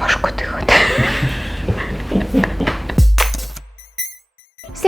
Важко дихати.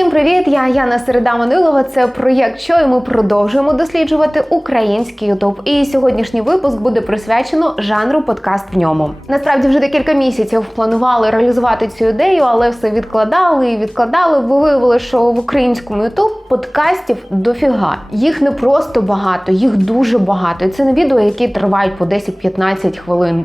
Всім привіт! Я Яна Середа Манилова. Це проєкт «Що?» і ми продовжуємо досліджувати український Ютуб. І сьогоднішній випуск буде присвячено жанру подкаст в ньому. Насправді вже декілька місяців планували реалізувати цю ідею, але все відкладали і відкладали. Бо виявили, що в українському Ютуб подкастів дофіга. Їх не просто багато, їх дуже багато. І це не відео, які тривають по 10-15 хвилин.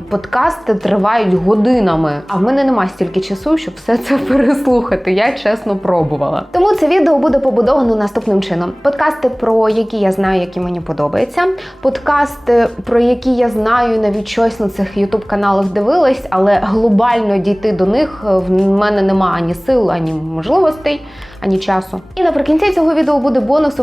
Подкасти тривають годинами. А в мене немає стільки часу, щоб все це переслухати. Я чесно пробувала. Тому це відео буде побудовано наступним чином: подкасти, про які я знаю, які мені подобаються. Подкасти, про які я знаю, навіть щось на цих ютуб каналах дивилась, але глобально дійти до них е, в мене немає ані сил, ані можливостей. Ані часу. І наприкінці цього відео буде бонус у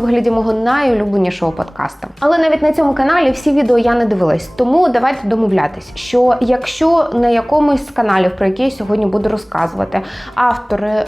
вигляді мого найулюбленішого подкаста. Але навіть на цьому каналі всі відео я не дивилась. Тому давайте домовлятись, що якщо на якомусь з каналів, про які я сьогодні буду розказувати, автори е,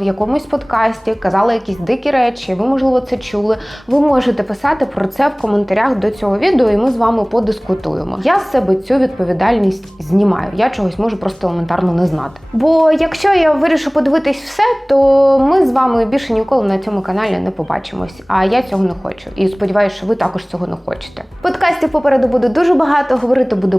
в якомусь подкасті казали якісь дикі речі, ви можливо це чули. Ви можете писати про це в коментарях до цього відео, і ми з вами подискутуємо. Я з себе цю відповідальність знімаю. Я чогось можу просто елементарно не знати. Бо якщо я вирішу подивитись все, то ми з вами більше ніколи на цьому каналі не побачимось. А я цього не хочу. І сподіваюся, що ви також цього не хочете. Подкастів попереду буде дуже багато. Говорити буду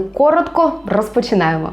коротко. Розпочинаємо.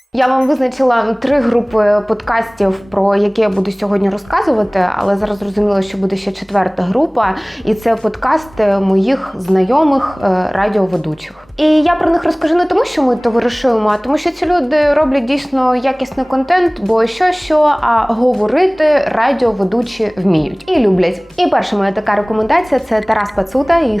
Я вам визначила три групи подкастів, про які я буду сьогодні розказувати, але зараз зрозуміло, що буде ще четверта група, і це подкасти моїх знайомих е, радіоведучих. І я про них розкажу не тому, що ми товаришуємо, а тому, що ці люди роблять дійсно якісний контент, бо що що, а говорити радіоведучі вміють і люблять. І перша моя така рекомендація це Тарас Пацута і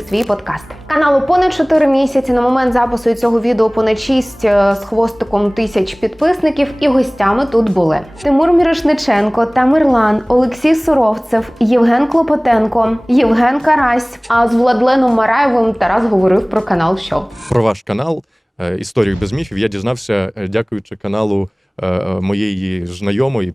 свій подкаст. Каналу понад 4 місяці. На момент запису цього відео понад 6 з хвостиком тисяч підписників, і гостями тут були Тимур Мірошниченко, Тамерлан, Олексій Суровцев, Євген Клопотенко, Євген Карась. А з Владленом Мараєвим Тарас говорив про канал що. Про ваш канал е, Історію без міфів я дізнався, е, дякуючи каналу е, моєї знайомої,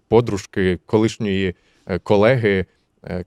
подружки, колишньої колеги.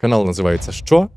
Канал називається Що?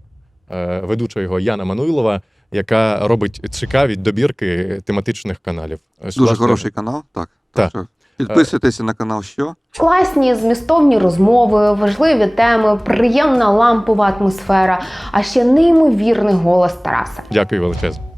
Ведуча його Яна Мануйлова, яка робить цікаві добірки тематичних каналів. Ось, Дуже власне, хороший канал, так. Так. Так підписуйтеся на канал що. Класні змістовні розмови, важливі теми, приємна лампова атмосфера, а ще неймовірний голос Тараса. Дякую величезно.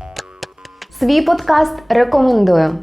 Свій подкаст рекомендую.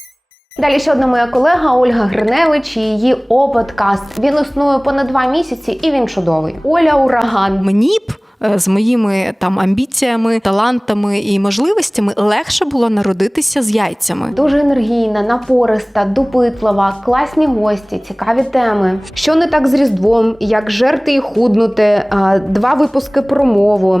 Далі ще одна моя колега Ольга Гриневич і її О-подкаст. Він існує понад два місяці і він чудовий. Оля Ураган. Мені б з моїми там амбіціями, талантами і можливостями легше було народитися з яйцями. Дуже енергійна, напориста, допитлива, класні гості, цікаві теми. Що не так з Різдвом, як жерти і худнути, два випуски про мову,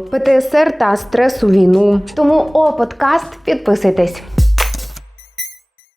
ПТСР та стрес у війну. Тому о подкаст підписуйтесь.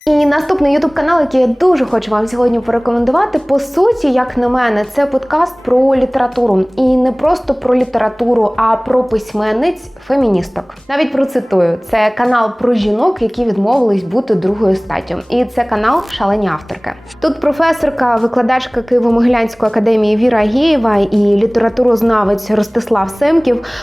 І наступний ютуб канал, який я дуже хочу вам сьогодні порекомендувати, по суті, як на мене, це подкаст про літературу. І не просто про літературу, а про письменниць феміністок. Навіть процитую: це канал про жінок, які відмовились бути другою статтю. І це канал Шалені авторки. Тут професорка, викладачка Києво-Могилянської академії Віра Гєєва і літературознавець Ростислав Семків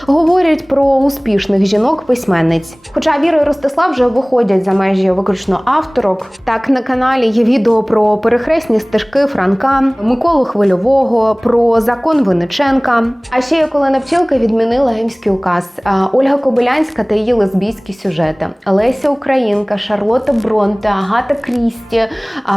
говорять про успішних жінок-письменниць. Хоча Віра і Ростислав вже виходять за межі виключно авторок. Так на каналі є відео про перехресні стежки Франка, Миколу Хвильового, про закон Винниченка. А ще як Олена Пчілка відмінила гемський указ. Ольга Кобилянська та її лесбійські сюжети. Леся Українка, Шарлота Бронте, Агата Крісті,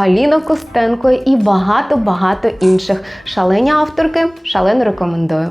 Ліна Костенко і багато багато інших. Шалені авторки, шалено рекомендую.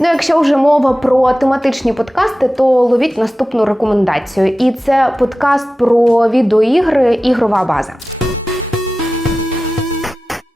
Ну, якщо вже мова про тематичні подкасти, то ловіть наступну рекомендацію. І це подкаст про відеоігри Ігрова база.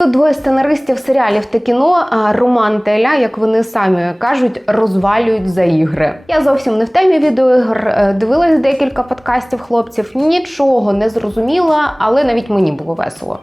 Тут двоє сценаристів серіалів та кіно, Роман та Еля, як вони самі кажуть, розвалюють за ігри. Я зовсім не в темі відеоігр. е, Дивилась декілька подкастів хлопців, нічого не зрозуміла, але навіть мені було весело.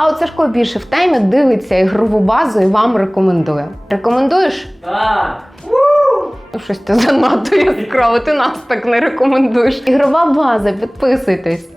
А от Сашко більше в темі дивиться ігрову базу і вам рекомендує. Рекомендуєш? Так. Ну, Щось ти занадто яскраво, ти нас так не рекомендуєш. Ігрова база, підписуйтесь.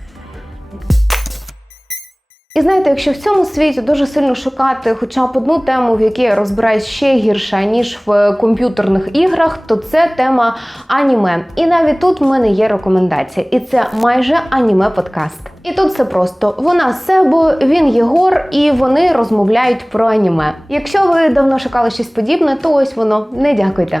І знаєте, якщо в цьому світі дуже сильно шукати хоча б одну тему, в якій я розбираюсь ще гірше ніж в комп'ютерних іграх, то це тема аніме. І навіть тут в мене є рекомендація, і це майже аніме подкаст. І тут все просто: вона Себо, він Єгор, і вони розмовляють про аніме. Якщо ви давно шукали щось подібне, то ось воно не дякуйте.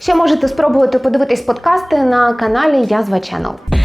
Ще можете спробувати подивитись подкасти на каналі Язва Channel.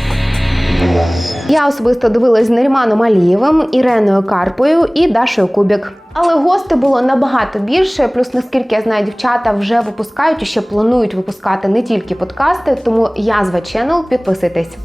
Я особисто дивилась з Наріманом Алієвим, Іреною Карпою і Дашою Кубік. Але гостей було набагато більше. Плюс, наскільки я знаю, дівчата вже випускають і ще планують випускати не тільки подкасти, тому я Channel, підписуйтесь.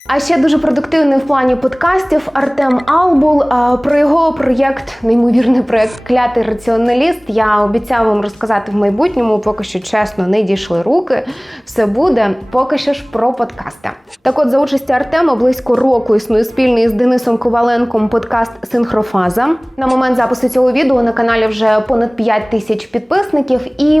А ще дуже продуктивний в плані подкастів Артем Албул. Про його проєкт, неймовірний проєкт Клятий раціоналіст. Я обіцяла вам розказати в майбутньому. Поки що чесно не дійшли руки. Все буде поки що ж про подкасти. Так, от за участі Артема близько року існує спільний з Денисом Коваленком подкаст Синхрофаза. На момент запису цього відео на каналі вже понад 5 тисяч підписників, і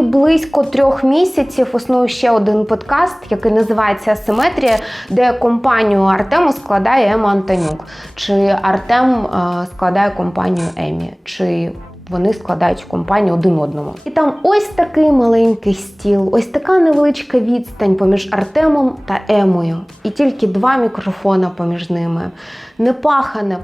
близько трьох місяців існує ще один подкаст, який називається Асиметрія, де компанію Артему складає Ема Антонюк. Чи Артем е, складає компанію Емі, чи вони складають компанію один одному. І там ось такий маленький стіл, ось така невеличка відстань поміж Артемом та Емою. І тільки два мікрофона поміж ними. Непахане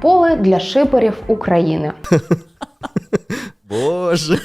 поле для шиперів України. Боже.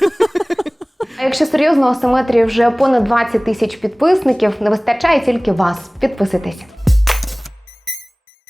А якщо серйозно, у Асиметрії вже понад 20 тисяч підписників, не вистачає тільки вас. Підписуйтесь.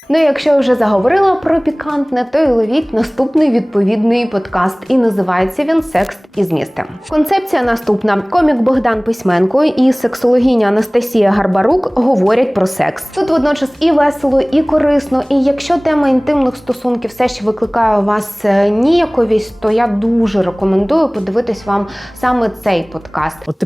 Ну і якщо вже заговорила про пікантне, то й ловіть наступний відповідний подкаст, і називається він Секс із містом. Концепція наступна: комік Богдан Письменко і сексологиня Анастасія Гарбарук говорять про секс. Тут водночас і весело, і корисно. І якщо тема інтимних стосунків все ще викликає у вас е, ніяковість, то я дуже рекомендую подивитись вам саме цей подкаст. От ти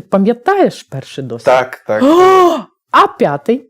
пам'ятаєш перший досвід? Так, так. О, а п'ятий?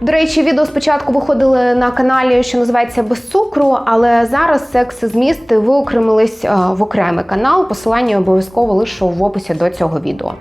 До речі, відео спочатку виходили на каналі, що називається без цукру, але зараз секс зміст виокремились е, в окремий канал. Посилання обов'язково лишу в описі до цього відео.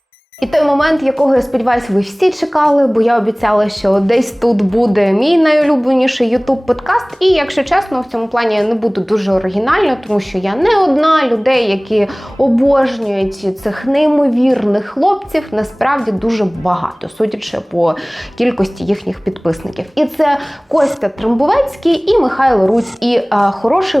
І той момент, якого я сподіваюся, ви всі чекали, бо я обіцяла, що десь тут буде мій найулюбленіший youtube подкаст. І якщо чесно, в цьому плані я не буду дуже оригінальною, тому що я не одна людей, які обожнюють цих неймовірних хлопців. Насправді дуже багато, судячи по кількості їхніх підписників. І це Костя Трембовецький і Михайло Руць, і е, хороший,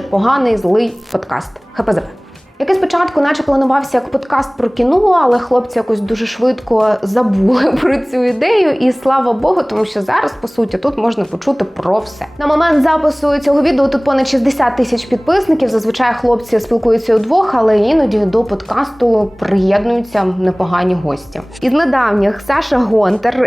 поганий, злий подкаст. ХПЗП. Який спочатку, наче планувався як подкаст про кіно, але хлопці якось дуже швидко забули про цю ідею. І слава Богу, тому що зараз, по суті, тут можна почути про все. На момент запису цього відео тут понад 60 тисяч підписників. Зазвичай хлопці спілкуються удвох, але іноді до подкасту приєднуються непогані гості. Із недавніх Саша Гонтер,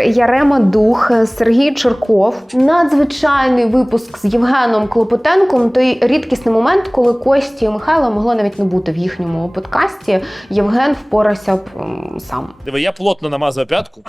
Ярема Дух, Сергій Черков. Надзвичайний випуск з Євгеном Клопотенком. Той рідкісний момент, коли Кості і Михайла могло навіть не бути в їхньому подкасті. Євген впорався б м, сам. Диви, я плотно намазав п'ятку.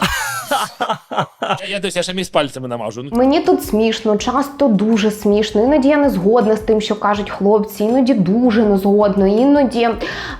Я, я дивись, я ще між пальцями намажу. Ну, Мені тут смішно, часто дуже смішно. Іноді я не згодна з тим, що кажуть хлопці, іноді дуже не згодна. Іноді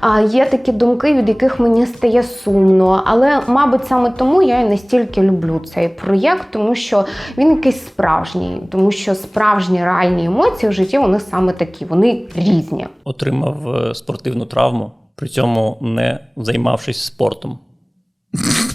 а, є такі думки, від яких мені стає сумно. Але, мабуть, саме тому я і настільки люблю цей проєкт, тому що він якийсь справжній, тому що справжні реальні емоції в житті вони саме такі, вони різні. отримав е, спортивну травму, при цьому не займавшись спортом.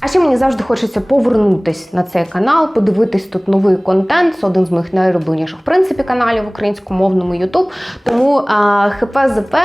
А ще мені завжди хочеться повернутись на цей канал, подивитись тут новий контент. Це один з моїх найулюбленіших в принципі каналів в українськомовному YouTube. Тому а, ХПЗП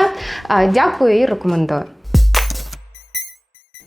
а, дякую і рекомендую.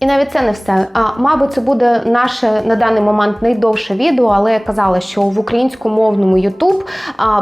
І навіть це не все. А, мабуть, це буде наше на даний момент найдовше відео, але я казала, що в українськомовному YouTube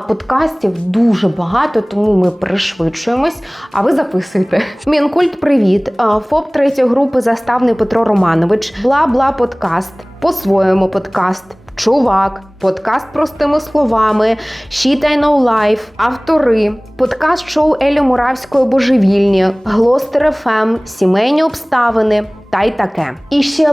подкастів дуже багато, тому ми пришвидшуємось. А ви записуйте. Мінкульт, привіт. ФОП третьої групи заставний Петро Романович. Бла бла подкаст. По-своєму подкаст. Чувак, подкаст простими словами, Shit I Know Life, автори, подкаст шоу Елі Муравської Божевільні, Глостер ФМ, Сімейні обставини. Та й таке. І ще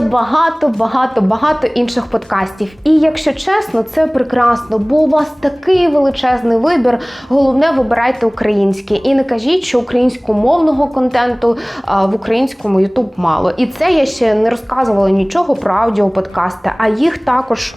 багато, багато, багато інших подкастів. І якщо чесно, це прекрасно, бо у вас такий величезний вибір. Головне, вибирайте українське. І не кажіть, що українськомовного контенту а, в українському YouTube мало. І це я ще не розказувала нічого про аудіоподкасти, а їх також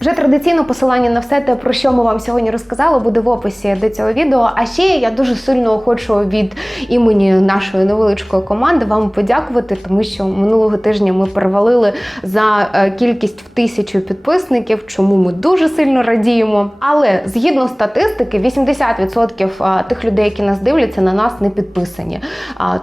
Вже традиційно посилання на все те, про що ми вам сьогодні розказали, буде в описі до цього відео. А ще я дуже сильно хочу від імені нашої невеличкої команди вам подякувати, тому що минулого тижня ми перевалили за е, кількість в тисячу підписників, чому ми дуже сильно радіємо. Але згідно статистики, 80% тих людей, які нас дивляться, на нас не підписані.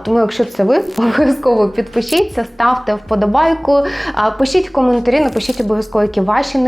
Тому, якщо це ви, обов'язково підпишіться, ставте вподобайку, пишіть коментарі, напишіть обов'язково, які ваші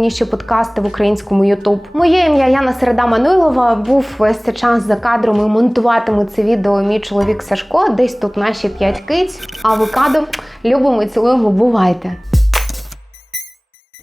найулюбленіші подкасти в українському Ютуб. Моє ім'я Яна Середа Манилова. Був весь цей час за кадром і монтуватиме це відео мій чоловік Сашко. Десь тут наші п'ять киць. Авокадо любимо, і цілуємо. Бувайте!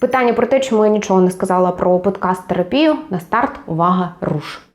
Питання про те, чому я нічого не сказала про подкаст терапію. На старт увага, руш.